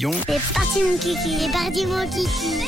Papillon. C'est parti mon kiki, c'est parti mon kiki.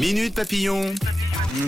Minute Papillon.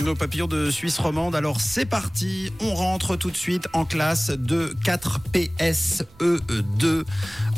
Nos papillons de Suisse romande. Alors c'est parti, on rentre tout de suite en classe de 4 PSE2.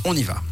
On y va.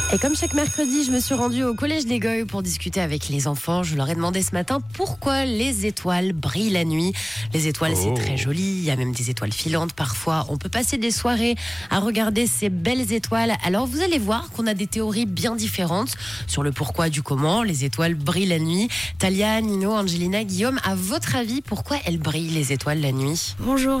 Et comme chaque mercredi, je me suis rendue au collège des Goyes pour discuter avec les enfants. Je leur ai demandé ce matin pourquoi les étoiles brillent la nuit. Les étoiles, Oh. c'est très joli. Il y a même des étoiles filantes parfois. On peut passer des soirées à regarder ces belles étoiles. Alors vous allez voir qu'on a des théories bien différentes sur le pourquoi du comment les étoiles brillent la nuit. Talia, Nino, Angelina, Guillaume, à votre avis, pourquoi elles brillent les étoiles la nuit? Bonjour,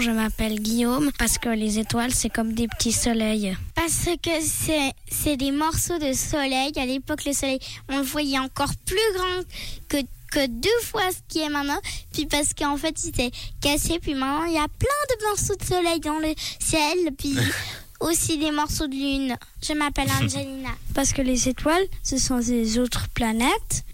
je m'appelle Guillaume parce que les étoiles, c'est comme des petits soleils. Parce que c'est, des morceaux de soleil. À l'époque, le soleil, on le voyait encore plus grand que, que deux fois ce qui est maintenant. Puis parce qu'en fait, il s'est cassé. Puis maintenant, il y a plein de morceaux de soleil dans le ciel. Puis aussi des morceaux de lune. Je m'appelle Angelina. Parce que les étoiles, ce sont des autres planètes.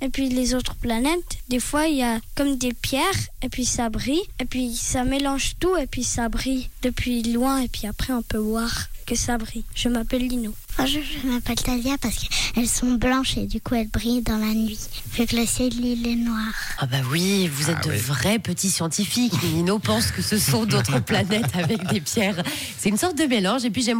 Et puis les autres planètes, des fois, il y a comme des pierres, et puis ça brille, et puis ça mélange tout, et puis ça brille depuis loin, et puis après, on peut voir que ça brille. Je m'appelle Lino. Bonjour, je m'appelle Talia parce qu'elles sont blanches et du coup, elles brillent dans la nuit. Vu que le ciel, il est noir. Ah bah oui, vous êtes Ah de oui. vrais petits scientifiques. Nino pense que ce sont d'autres planètes avec des pierres. C'est une sorte de mélange. Et puis j'aime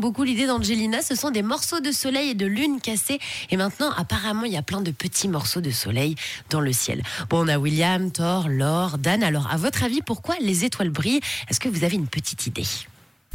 beaucoup l'idée d'Angelina. Ce sont des morceaux de soleil et de lune cassés. Et maintenant, apparemment, il y a plein de petits morceaux de soleil dans le ciel. Bon, on a William, Thor, Laure, Dan. Alors, à votre avis, pourquoi les étoiles brillent? Est-ce que vous avez une petite idée?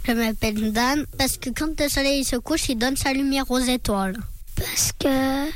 Je m'appelle Dan parce que quand le soleil se couche, il donne sa lumière aux étoiles. Parce que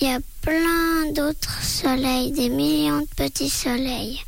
il y a plein d'autres soleils, des millions de petits soleils.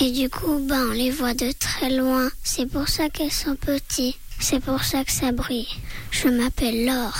Et du coup, ben, on les voit de très loin. C'est pour ça qu'elles sont petits. C'est pour ça que ça brille. Je m'appelle Laure.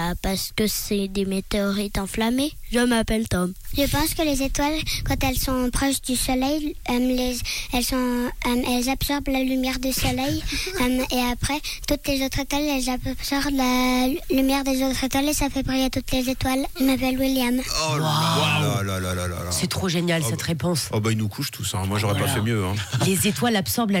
Bah, parce que c'est des météorites enflammées. Je m'appelle Tom. Je pense que les étoiles, quand elles sont proches du soleil, euh, les- elles, sont, euh, elles absorbent la lumière du soleil. euh, et après, toutes les autres étoiles, elles absorbent la lumière des autres étoiles et ça fait briller toutes les étoiles. Je m'appelle William. Oh là là là là là là là. C'est trop génial cette réponse. Oh bah ils nous couchent tous. hein. Moi j'aurais Voilà. pas fait mieux. hein. Les étoiles absorbent la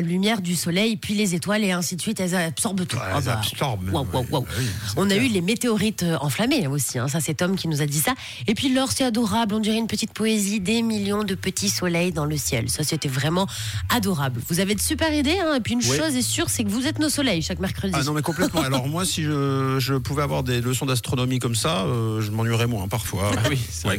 lumière du soleil, puis les étoiles et ainsi de suite, elles absorbent tout. Ouais, Ah elles bah, absorbent, waouh, waouh, waouh. ouais, oui, c'est On a clair. eu les météorites euh, enflammées aussi, hein. ça c'est Tom qui nous a dit ça. Et puis l'or c'est adorable, on dirait une petite poésie, des millions de petits soleils dans le ciel. Ça c'était vraiment adorable. Vous avez de super idées, hein. et puis une chose est sûre, c'est que vous êtes nos soleils chaque mercredi. Ah non mais complètement. Alors moi si je, je pouvais avoir des leçons d'astronomie comme ça, euh, je m'ennuierais moins parfois. Ah oui, c'est vrai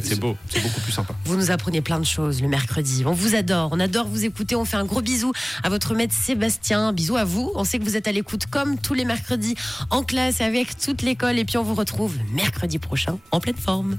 que c'est beau. C'est beaucoup plus sympa. Vous nous apprenez plein de choses le mercredi. On vous adore, on adore vous écouter. On fait un gros bisou à votre maître Sébastien. Bisous à vous. On sait que vous êtes à l'écoute comme tous les mercredis en classe avec toute l'école. Et puis on vous retrouve mercredi prochain en pleine forme.